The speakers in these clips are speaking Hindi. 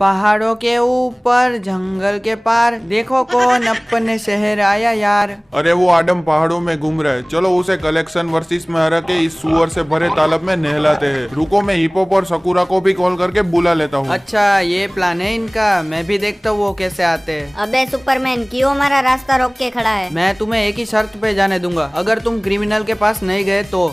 पहाड़ों के ऊपर जंगल के पार। देखो कौन अपने शहर आया यार। अरे वो आडम पहाड़ों में घूम रहा है। चलो उसे कलेक्शन वर्सेस में हरा के इस सुअर से भरे तालाब में नहलाते हैं। रुको मैं हिपोप और सकुरा को भी कॉल करके बुला लेता हूँ। अच्छा ये प्लान है इनका। मैं भी देखता हूँ वो कैसे आते हैं। अबे सुपरमैन क्यों हमारा रास्ता रोक के खड़ा है? मैं तुम्हें एक ही शर्त पे जाने दूँगा। अगर तुम क्रिमिनल के पास नहीं गए तो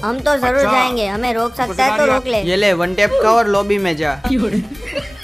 हम तो ज़रूर जाएँगे। हमें रोक सकता है तो रोक ले। ये ले वन टेप का और लॉबी में जा।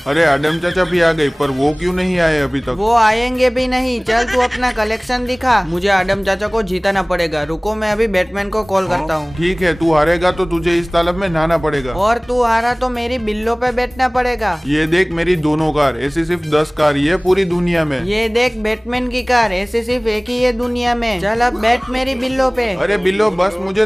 अरे आडम चाचा भी आ गई पर वो क्यों नहीं आए अभी तक? वो आएँगे भी नहीं। चल तू अपना कलेक्शन दिखा। मुझे आडम चाचा को जीताना पड़ेगा। रुको मैं अभी बैटमैन को कॉल करता हूँ ठीक है तू हारेगा तो तुझे इस तालाब में नहाना पड़ेगा। और तू हारा तो मेरी बिल्लो पे बैठना पड़ेगा। ये देख मेरी दोनों कार ऐसी सिर्फ़ दस कार ही है पूरी दुनिया में। ये देख बैटमैन की कार ऐसी सिर्फ़ एक ही है दुनिया में। चल अब बैठ मेरी बिल्लो पे। अरे बिल्लो बस मुझे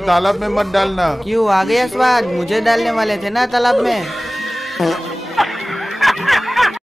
तालाब में मत डालना। क्यों आ गया स्वाद। मुझे डालने वाले थे ना तालाब में।